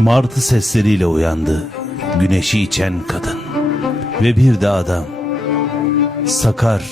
Martı sesleriyle uyandı güneşi içen kadın ve bir de adam. Sakar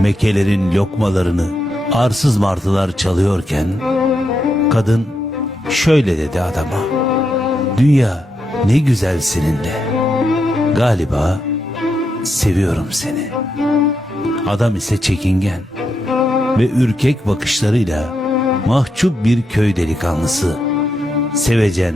mekelerin lokmalarını arsız martılar çalıyorken kadın şöyle dedi adama. Dünya ne güzel seninle. Galiba seviyorum seni. Adam ise çekingen ve ürkek bakışlarıyla mahcup bir köy delikanlısı. Sevecen,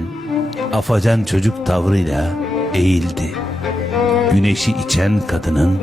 afacan çocuk tavrıyla eğildi. Güneşi içen kadının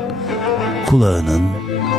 kulağının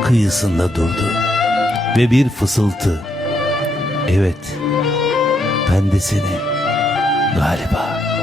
kıyısında durdu. Ve bir fısıltı. Evet, ben de seni galiba